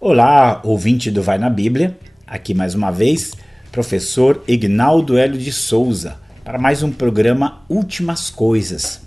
Olá, ouvinte do Vai na Bíblia. Aqui mais uma vez, professor Ignaldo Hélio de Souza, para mais um programa Últimas Coisas.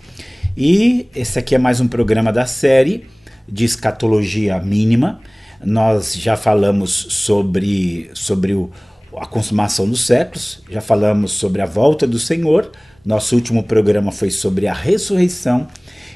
E esse aqui é mais um programa da série de escatologia mínima. Nós já falamos sobre, sobre o, a consumação dos séculos, já falamos sobre a volta do Senhor. Nosso último programa foi sobre a ressurreição.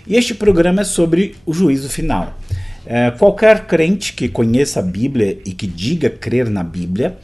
E este programa é sobre o juízo final. É, qualquer crente que conheça a Bíblia e que diga crer na Bíblia,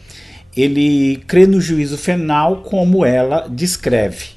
ele crê no juízo final como ela descreve.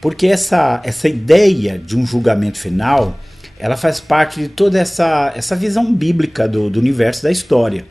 Porque essa, essa ideia de um julgamento final, ela faz parte de toda essa, essa visão bíblica do, do universo da história.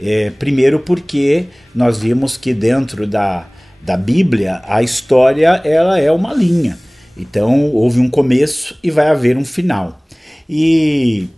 É, primeiro porque nós vimos que dentro da, da Bíblia a história ela é uma linha. Então houve um começo e vai haver um final. E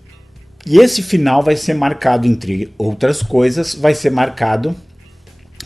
e esse final vai ser marcado, entre outras coisas, vai ser marcado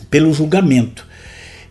pelo julgamento.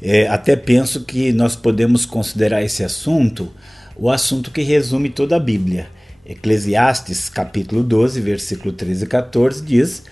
É, até penso que nós podemos considerar esse assunto o assunto que resume toda a Bíblia. Eclesiastes capítulo 12, versículo 13 e 14 diz: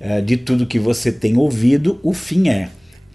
é, De tudo que você tem ouvido, o fim é: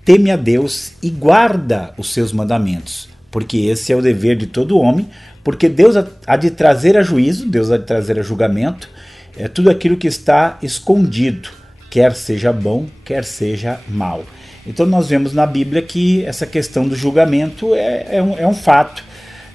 teme a Deus e guarda os seus mandamentos, porque esse é o dever de todo homem, porque Deus há de trazer a juízo, Deus há de trazer a julgamento é tudo aquilo que está escondido, quer seja bom, quer seja mal. Então nós vemos na Bíblia que essa questão do julgamento é, é, um, é um, fato.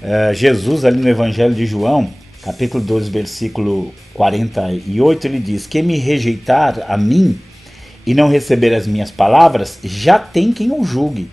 É, Jesus, ali no Evangelho de João, capítulo 12, versículo 48, ele diz: Quem me rejeitar a mim e não receber as minhas palavras, já tem quem o julgue.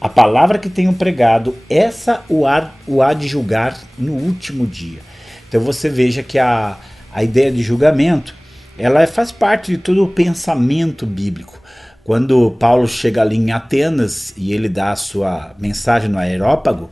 A palavra que tenho pregado, essa o há, o há de julgar no último dia. Então você veja que a, a ideia de julgamento, ela faz parte de todo o pensamento bíblico. Quando Paulo chega ali em Atenas e ele dá a sua mensagem no aerópago,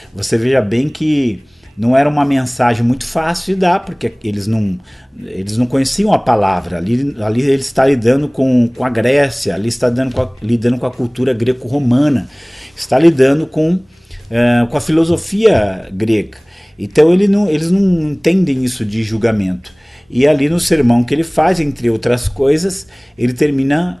você veja bem que não era uma mensagem muito fácil de dar, porque eles não, eles não conheciam a palavra. Ali, ali ele está lidando com, com a Grécia, ali está lidando com a, lidando com a cultura greco-romana, está lidando com, uh, com a filosofia grega. Então ele não, eles não entendem isso de julgamento. E ali no sermão que ele faz, entre outras coisas, ele termina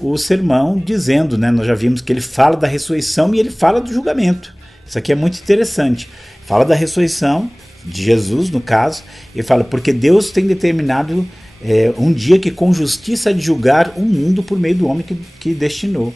o sermão dizendo, né, nós já vimos que ele fala da ressurreição e ele fala do julgamento. Isso aqui é muito interessante. Fala da ressurreição de Jesus, no caso, e fala porque Deus tem determinado é, um dia que com justiça de julgar o mundo por meio do homem que, que destinou.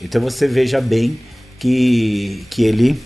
Então você veja bem que, que ele,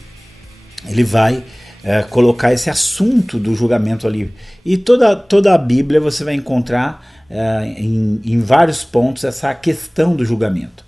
ele vai é, colocar esse assunto do julgamento ali. E toda, toda a Bíblia você vai encontrar é, em, em vários pontos essa questão do julgamento.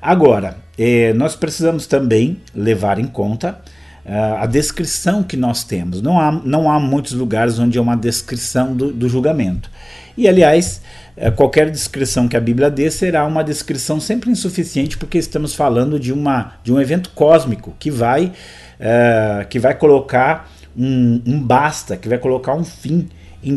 Agora, é, nós precisamos também levar em conta é, a descrição que nós temos. Não há, não há muitos lugares onde há uma descrição do, do julgamento. E, aliás, é, qualquer descrição que a Bíblia dê será uma descrição sempre insuficiente, porque estamos falando de, uma, de um evento cósmico que vai é, que vai colocar um, um, basta, que vai colocar um fim em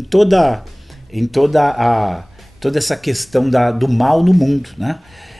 toda, em toda, a, toda essa questão da, do mal no mundo. Né?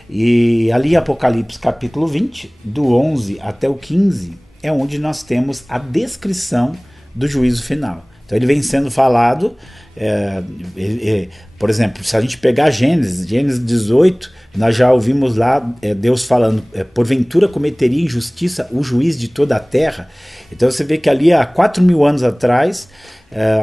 E ali Apocalipse capítulo 20, do 11 até o 15, é onde nós temos a descrição do juízo final. Então ele vem sendo falado é, é, por exemplo, se a gente pegar Gênesis, Gênesis 18, nós já ouvimos lá é, Deus falando: é, porventura cometeria injustiça o juiz de toda a terra. Então você vê que ali há 4 mil anos atrás, é,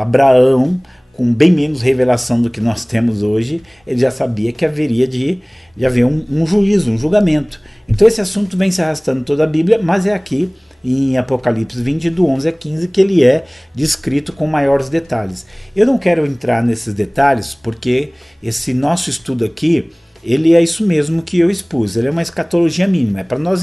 Abraão, com bem menos revelação do que nós temos hoje, ele já sabia que haveria de, de haver um, um juízo, um julgamento. Então esse assunto vem se arrastando toda a Bíblia, mas é aqui em Apocalipse 20, do 11 a 15, que ele é descrito com maiores detalhes. Eu não quero entrar nesses detalhes porque esse nosso estudo aqui ele é isso mesmo que eu expus, ele é uma escatologia mínima, é para nós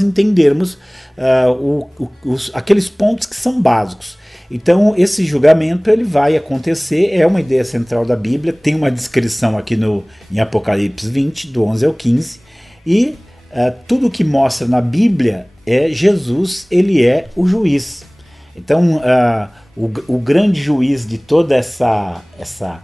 entendermos uh, o, o, os, aqueles pontos que são básicos. Então, esse julgamento ele vai acontecer, é uma ideia central da Bíblia, tem uma descrição aqui no, em Apocalipse 20, do 11 ao 15, e uh, tudo que mostra na Bíblia é Jesus, ele é o juiz. Então, uh, o, o grande juiz de toda essa, essa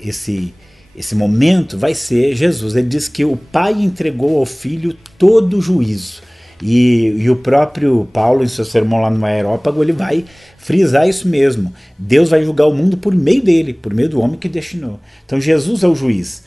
esse, esse momento vai ser Jesus. Ele diz que o Pai entregou ao Filho todo o juízo. E, e, o próprio Paulo, em seu sermão lá no Aerópago, ele vai frisar isso mesmo. Deus vai julgar o mundo por meio dele, por meio do homem que destinou. Então Jesus é o juiz.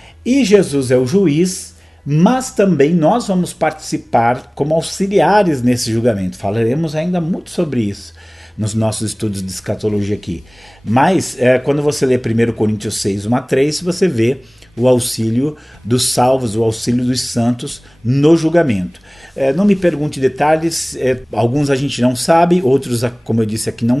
E Jesus é o juiz, mas também nós vamos participar como auxiliares nesse julgamento. Falaremos ainda muito sobre isso nos nossos estudos de escatologia aqui. Mas é, quando você lê 1 Coríntios 6, 1 a 3, você vê o auxílio dos salvos, o auxílio dos santos no julgamento. É, não me pergunte detalhes, é, alguns a gente não sabe, outros, como eu disse aqui, não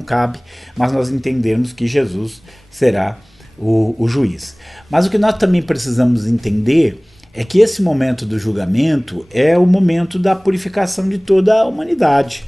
cabe, mas nós entendemos que Jesus será o, o juiz. Mas o que nós também precisamos entender é que esse momento do julgamento é o momento da purificação de toda a humanidade.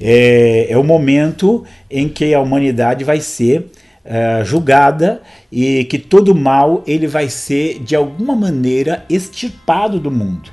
É, é o momento em que a humanidade vai ser é, julgada e que todo mal ele vai ser de alguma maneira extirpado do mundo.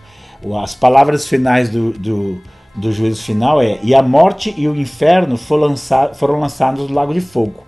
As palavras finais do, do, do juízo final é: e a morte e o inferno foram, foram lançados no lago de fogo.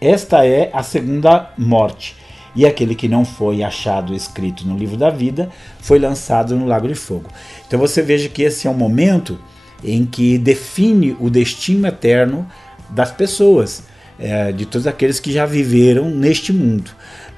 Esta é a segunda morte. E aquele que não foi achado escrito no livro da vida foi lançado no lago de fogo. Então você veja que esse é um momento em que define o destino eterno das pessoas, é, de todos aqueles que já viveram neste mundo.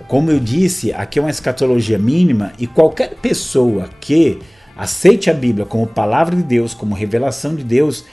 Como eu disse, aqui é uma escatologia mínima e qualquer pessoa que aceite a Bíblia como palavra de Deus, como revelação de Deus,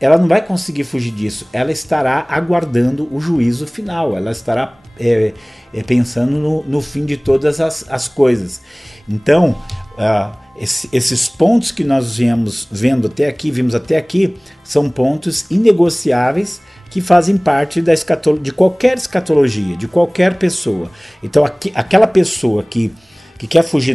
ela não vai conseguir fugir disso. Ela estará aguardando o juízo final. Ela estará é, é, pensando no, no, fim de todas as, as coisas. Então, uh, esse, esses pontos que nós viemos vendo até aqui, vimos até aqui, são pontos inegociáveis que fazem parte da de qualquer escatologia, de qualquer pessoa. Então, aqui, aquela pessoa que que quer fugir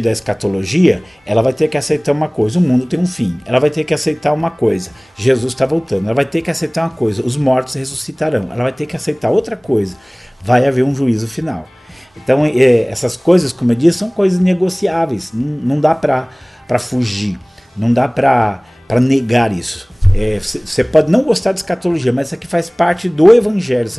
da escatologia, ela vai ter que aceitar uma coisa: o mundo tem um fim. Ela vai ter que aceitar uma coisa: Jesus está voltando. Ela vai ter que aceitar uma coisa: os mortos ressuscitarão. Ela vai ter que aceitar outra coisa: vai haver um juízo final. Então, é, essas coisas, como eu disse, são coisas negociáveis. Não, não dá para fugir, não dá para negar isso. Você é, pode não gostar de escatologia, mas isso aqui faz parte do evangelho, isso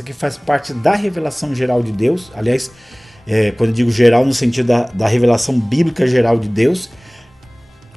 aqui faz parte da revelação geral de Deus. Aliás, é, quando eu digo geral, no sentido da, da revelação bíblica geral de Deus,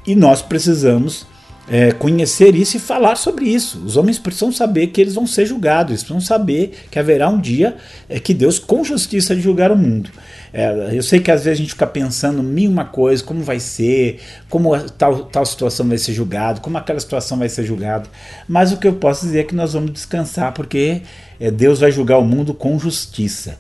e nós precisamos é, conhecer isso e falar sobre isso. Os homens precisam saber que eles vão ser julgados, eles precisam saber que haverá um dia é, que Deus, com justiça, julgar o mundo. É, eu sei que às vezes a gente fica pensando mil uma coisa, como vai ser, como tal, tal situação vai ser julgada, como aquela situação vai ser julgada. Mas o que eu posso dizer é que nós vamos descansar, porque é, Deus vai julgar o mundo com justiça.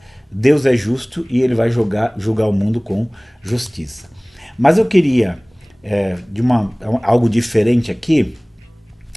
Deus é justo e ele vai julgar, julgar o mundo com justiça. Mas eu queria, é, de uma, algo diferente aqui,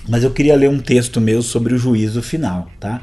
mas eu queria ler um texto meu sobre o juízo final. Tá?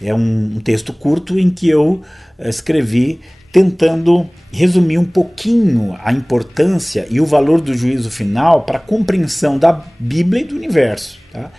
É um, um texto curto em que eu é, escrevi tentando resumir um pouquinho a importância e o valor do juízo final para a compreensão da Bíblia e do universo. Tá?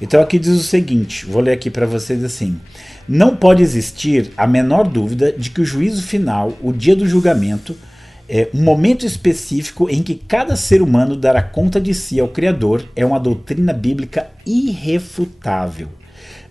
Então aqui diz o seguinte, vou ler aqui para vocês assim: Não pode existir a menor dúvida de que o juízo final, o dia do julgamento, é um momento específico em que cada ser humano dará conta de si ao Criador, é uma doutrina bíblica irrefutável.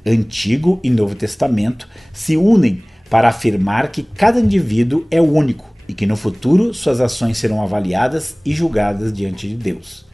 Antigo e Novo Testamento se unem para afirmar que cada indivíduo é único e que no futuro suas ações serão avaliadas e julgadas diante de Deus.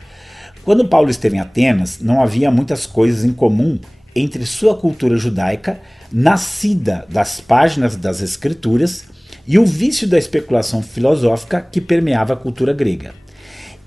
Quando Paulo esteve em Atenas, não havia muitas coisas em comum entre sua cultura judaica, nascida das páginas das Escrituras, e o vício da especulação filosófica que permeava a cultura grega.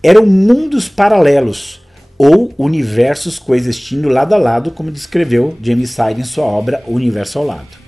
Eram mundos paralelos, ou universos coexistindo lado a lado, como descreveu James Sire em sua obra O Universo ao Lado.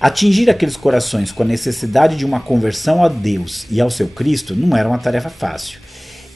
Atingir aqueles corações com a necessidade de uma conversão a Deus e ao seu Cristo não era uma tarefa fácil.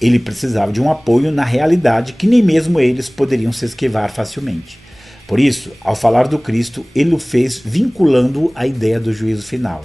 Ele precisava de um apoio na realidade que nem mesmo eles poderiam se esquivar facilmente. Por isso, ao falar do Cristo, ele o fez vinculando-o à ideia do juízo final.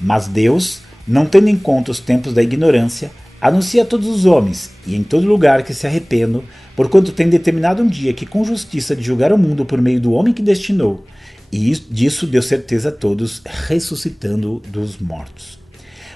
Mas Deus, não tendo em conta os tempos da ignorância, anuncia a todos os homens e em todo lugar que se arrependam, porquanto tem determinado um dia que com justiça de julgar o mundo por meio do homem que destinou, e disso deu certeza a todos, ressuscitando dos mortos.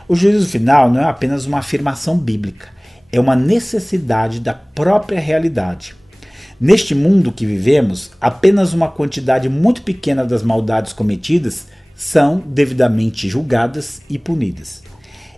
O juízo final não é apenas uma afirmação bíblica, é uma necessidade da própria realidade. Neste mundo que vivemos, apenas uma quantidade muito pequena das maldades cometidas são devidamente julgadas e punidas.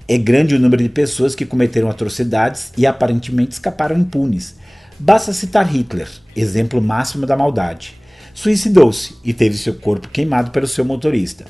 É grande o número de pessoas que cometeram atrocidades e aparentemente escaparam impunes. Basta citar Hitler, exemplo máximo da maldade. Suicidou-se e teve seu corpo queimado pelo seu motorista.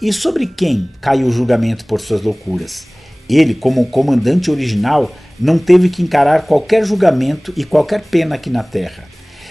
E sobre quem caiu o julgamento por suas loucuras? Ele, como comandante original, não teve que encarar qualquer julgamento e qualquer pena aqui na Terra.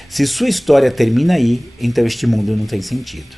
Se sua história termina aí, então este mundo não tem sentido.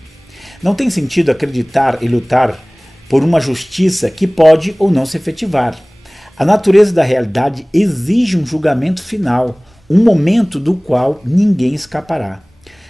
Não tem sentido acreditar e lutar por uma justiça que pode ou não se efetivar. A natureza da realidade exige um julgamento final, um momento do qual ninguém escapará.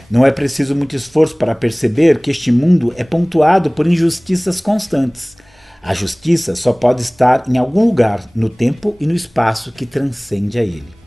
Não é preciso muito esforço para perceber que este mundo é pontuado por injustiças constantes. A justiça só pode estar em algum lugar, no tempo e no espaço que transcende a ele.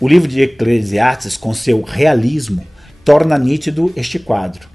O livro de Eclesiastes, com seu realismo, torna nítido este quadro.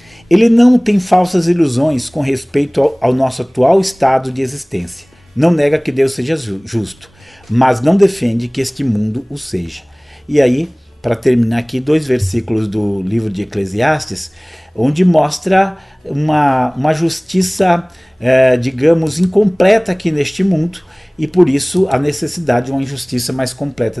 Ele não tem falsas ilusões com respeito ao, ao nosso atual estado de existência. Não nega que Deus seja justo, mas não defende que este mundo o seja. E aí, para terminar aqui, dois versículos do livro de Eclesiastes, onde mostra uma, uma justiça, é, digamos, incompleta aqui neste mundo e por isso a necessidade de uma injustiça mais completa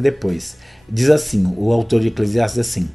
depois. Diz assim, o autor de Eclesiastes assim: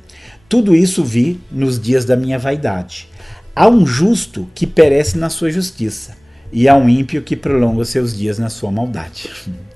Tudo isso vi nos dias da minha vaidade. Há um justo que perece na sua justiça, e há um ímpio que prolonga seus dias na sua maldade.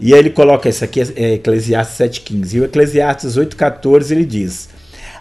E aí ele coloca isso aqui, é Eclesiastes 7,15. E o Eclesiastes 8,14 ele diz: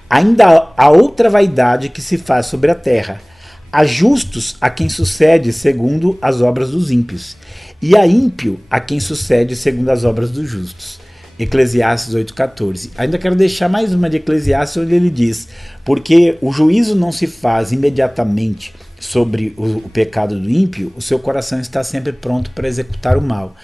Ainda há outra vaidade que se faz sobre a terra. Há justos a quem sucede segundo as obras dos ímpios, e há ímpio a quem sucede segundo as obras dos justos. Eclesiastes 8,14. Ainda quero deixar mais uma de Eclesiastes, onde ele diz: Porque o juízo não se faz imediatamente sobre o, o, pecado do ímpio, o seu coração está sempre pronto para executar o mal.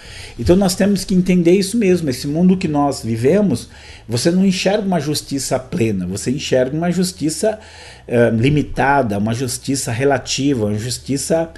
Então nós temos que entender isso mesmo. Esse mundo que nós vivemos, você não enxerga uma justiça plena, você enxerga uma justiça uh, limitada, uma justiça relativa, uma justiça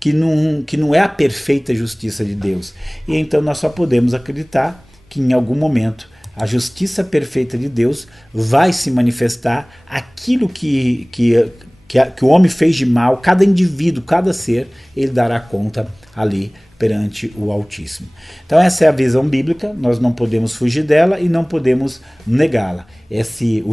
que não, que não é a perfeita justiça de Deus. E então nós só podemos acreditar que em algum momento a justiça perfeita de Deus vai se manifestar aquilo que, que que, a, que o homem fez de mal, cada indivíduo, cada ser, ele dará conta ali perante o Altíssimo. Então essa é a visão bíblica, nós não podemos fugir dela e não podemos negá-la. Esse o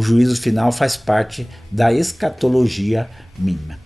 juízo final faz parte da escatologia mínima.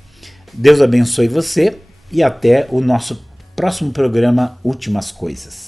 Deus abençoe você e até o nosso próximo programa Últimas Coisas.